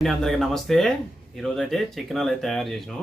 అండి అందరికీ నమస్తే. ఈరోజు అయితే చికెనాలు అయితే తయారు చేసినాం.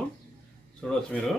చూడవచ్చు మీరు.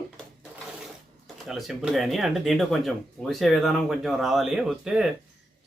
చాలా సింపుల్గా అని అంటే దీంట్లో కొంచెం పోసే విధానం కొంచెం రావాలి. వస్తే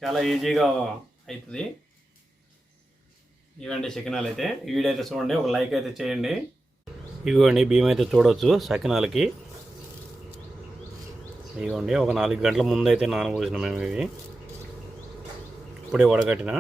చాలా ఈజీగా అవుతుంది. ఇవండి చికెనాలు అయితే ఈ వీడియో అయితే చూడండి. ఒక లైక్ అయితే చేయండి. ఇవ్వండి బియ్యం అయితే చూడవచ్చు సకినాలకి. ఇవ్వండి ఒక నాలుగు గంటల ముందు అయితే నానబోసినాం మేము ఇవి. ఇప్పుడే వడగట్టిన.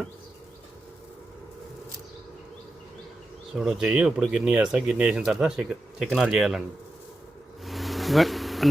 చూడొచ్చు ఇవి. ఇప్పుడు గిన్నె చేస్తా. గిన్నె వేసిన తర్వాత చికె చికెనాలు చేయాలండి.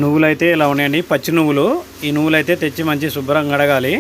నువ్వులు అయితే ఇలా ఉన్నాయండి. పచ్చి నువ్వులు. ఈ నువ్వులు అయితే తెచ్చి మంచి శుభ్రంగా కడగాలి.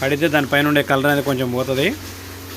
కడితే దానిపైన ఉండే కలర్ అనేది కొంచెం పోతుంది.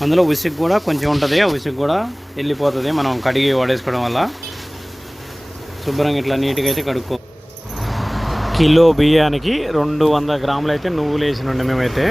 అందులో ఉసికి కూడా కొంచెం ఉంటుంది. ఆ ఉసిగ్ కూడా వెళ్ళిపోతుంది. మనం కడిగి వాడేసుకోవడం వల్ల. శుభ్రంగా ఇట్లా నీట్గా అయితే కడుక్కో. కిలో బియ్యానికి రెండు వందల గ్రాములు అయితే నువ్వులు వేసినండి మేమైతే.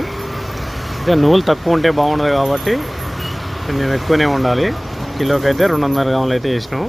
అయితే నువ్వులు తక్కువ ఉంటే బాగుండదు కాబట్టి కొంచెం ఎక్కువనే ఉండాలి. కిలోకి అయితే రెండు వందల గ్రాములు అయితే వేసినాం.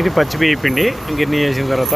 ఇది పచ్చి బియ్య పిండి గిన్నె చేసిన తర్వాత.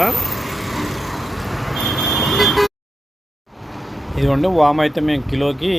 ఇదిగోండి వామ్ అయితే మేము కిలోకి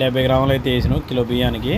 డెబ్బై గ్రాములు అయితే వేసినాం కిలో బియ్యానికి.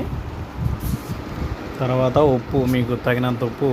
తర్వాత ఉప్పు మీకు తగినంత ఉప్పు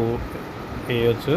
వేయవచ్చు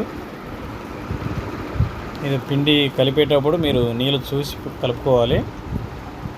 ఇది పిండి కలిపేటప్పుడు మీరు నీళ్ళు చూసి కలుపుకోవాలి.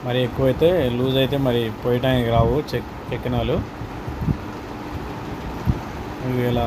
మరి ఎక్కువైతే లూజ్ అయితే మరి పోయటానికి రావు చెక్ చెక్కినాలు. ఇవి ఇలా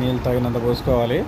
నీళ్ళు తగినంత పోసుకోవాలి.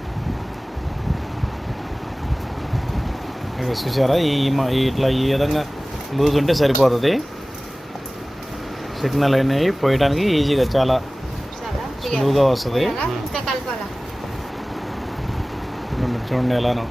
ఇక చూసారా ఈ ఇట్లా ఈ విధంగా లూజ్ ఉంటే సరిపోతుంది. సిగ్నల్ అనేవి పోయడానికి ఈజీగా చాలా సులువుగా వస్తుంది. చూడండి ఎలానో.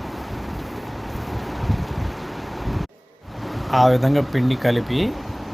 ఆ విధంగా పిండి కలిపి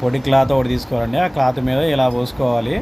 పొడి క్లాత్ ఒకటి తీసుకోవాలండి. ఆ క్లాత్ మీద ఇలా పోసుకోవాలి.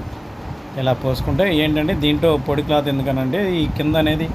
ఇలా పోసుకుంటే ఏంటంటే దీంట్లో పొడి క్లాత్ ఎందుకనంటే ఈ కింద అనేది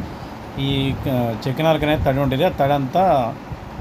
ఈ చెక్కినాలకు అనేది తడి ఉంటుంది. ఆ తడి అంతా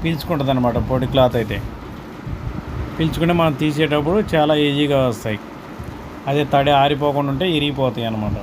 పీల్చుకుంటుంది అనమాట పొడి క్లాత్ అయితే. పీల్చుకుంటే మనం తీసేటప్పుడు చాలా ఈజీగా వస్తాయి. అదే తడి ఆరిపోకుండా ఉంటే ఇరిగిపోతాయి అనమాట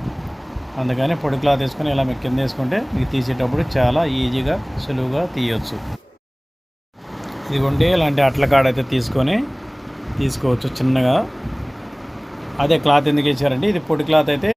అందుకని పొడి క్లాత్ వేసుకొని ఇలా మీకు కింద వేసుకుంటే మీకు తీసేటప్పుడు చాలా ఈజీగా సులువుగా తీయవచ్చు ఇదిగోండి ఇలాంటి అట్ల కాడ అయితే తీసుకొని తీసుకోవచ్చు చిన్నగా. అదే క్లాత్ ఎందుకు వేసారంటే ఇది పొడి క్లాత్ అయితే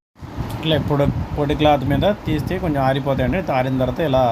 ఇట్లా పొడి పొడి క్లాత్ మీద తీస్తే కొంచెం ఆరిపోతాయండి. ఆరిన తర్వాత ఇలా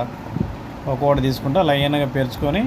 ఒక్కొక్కటి తీసుకుంటే లైన్గా పేర్చుకొని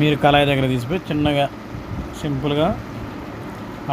మీరు కళాయి దగ్గర తీసిపోయి చిన్నగా సింపుల్గా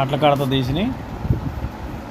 అట్ల కాడతో తీసిని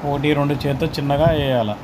ఒకటి రెండు చేతితో చిన్నగా వేయాలి.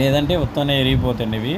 లేదంటే ఉత్తనే ఎరిగిపోతాయండి ఇవి.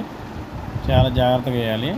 చాలా జాగ్రత్తగా వేయాలి.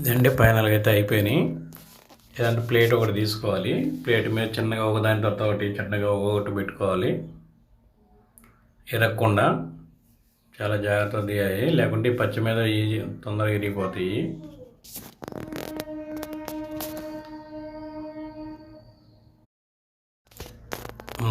ఇదండి ఫైనల్గా అయితే అయిపోయినాయి. ఇదంటే ప్లేట్ ఒకటి తీసుకోవాలి. ప్లేట్ మీద చిన్నగా ఒక దాని తర్వాత ఒకటి చిన్నగా ఒకటి పెట్టుకోవాలి. ఇరగకుండా చాలా జాగ్రత్తగా తీయాలి. లేకుంటే పచ్చి మీద ఈజీ తొందరగా ఇరిగిపోతాయి.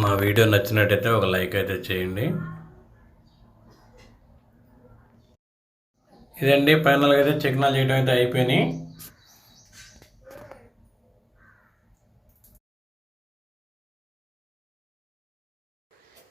మా వీడియో నచ్చినట్టయితే ఒక లైక్ అయితే చేయండి. ఇదండి ఫైనల్గా అయితే చికెనాలు చేయడం అయితే అయిపోయినాయి.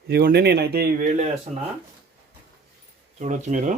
ఇదిగోండి నేనైతే ఈ వేళ్ళు వేస్తున్నా. చూడొచ్చు మీరు.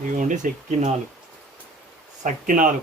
ఇదిగోండి సెక్కినాలు సక్కినాలు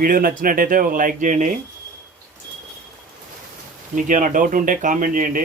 వీడియో నచ్చినట్టయితే ఒక లైక్ చేయండి. మీకు ఏమైనా డౌట్ ఉంటే కామెంట్ చేయండి.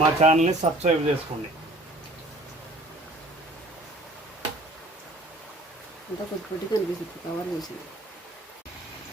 మా ఛానల్ని సబ్స్క్రైబ్ చేసుకోండి.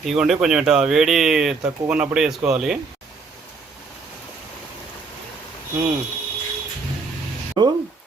ఇదిగోండి కొంచెం ఇట్లా వేడి తక్కువ ఉన్నప్పుడే వేసుకోవాలి. మ్మ్.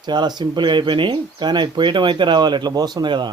చాలా సింపుల్గా అయిపోయినాయి. కానీ అవి పోయటం అయితే రావాలి. ఇట్లా పోస్తుంది కదా.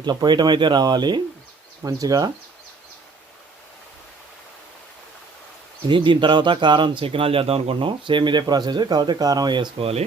ఇట్లా పోయటం అయితే రావాలి. మంచిగా. ఇది దీని తర్వాత కారం చికెనాలు చేద్దాం అనుకుంటున్నాం. సేమ్ ఇదే ప్రాసెస్. కాకపోతే కారం వేసుకోవాలి.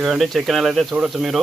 ఇవండి చికెనాలు అయితే చూడొచ్చు మీరు.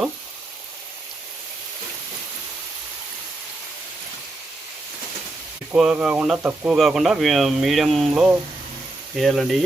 ఎక్కువ కాకుండా తక్కువ కాకుండా మీడియంలో వేయాలండి.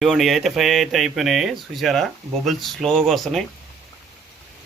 ఇదిగోండి అయితే ఫ్రై అయితే అయిపోయినాయి. చూసారా బబుల్స్ స్లోగా వస్తున్నాయి.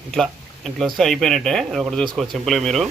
ఇట్లా ఇట్లా వస్తే అయిపోయినట్టే. ఒకటి చూసుకోవచ్చు సింపుల్గా మీరు.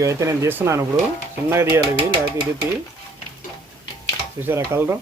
ఇవైతే నేను తీస్తున్నాను ఇప్పుడు. చిన్నగా తీయాలి ఇవి లేకపోతే ఇది చూసారా కలరు?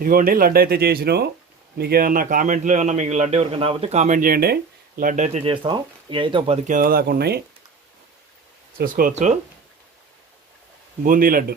ఇదిగోండి లడ్డు అయితే చేసిను. మీకు ఏమన్నా కామెంట్లో ఏమన్నా మీకు లడ్డు ఎవరికైనా రాకపోతే కామెంట్ చేయండి. లడ్డు అయితే చేస్తాం. ఇవి అయితే పది కిలో దాకా ఉన్నాయి. చూసుకోవచ్చు. బూందీ లడ్డు.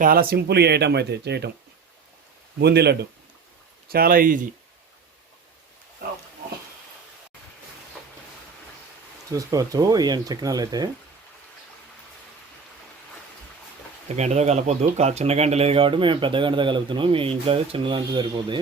చాలా సింపుల్ ఈ ఐటమ్ అయితే చేయటం. బూందీ లడ్డు. చాలా ఈజీ. చూసుకోవచ్చు ఈ చికెనాలు అయితే గంటతో కలపొద్దు. కా చిన్న గంట లేదు కాబట్టి మేము పెద్ద గంటతో కలుపుతున్నాం. మీ ఇంట్లో చిన్న దాంట్లో సరిపోద్ది.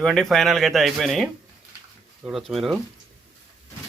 ఇవ్వండి ఫైనల్గా అయితే అయిపోయినాయి. చూడొచ్చు మీరు.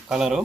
కలరు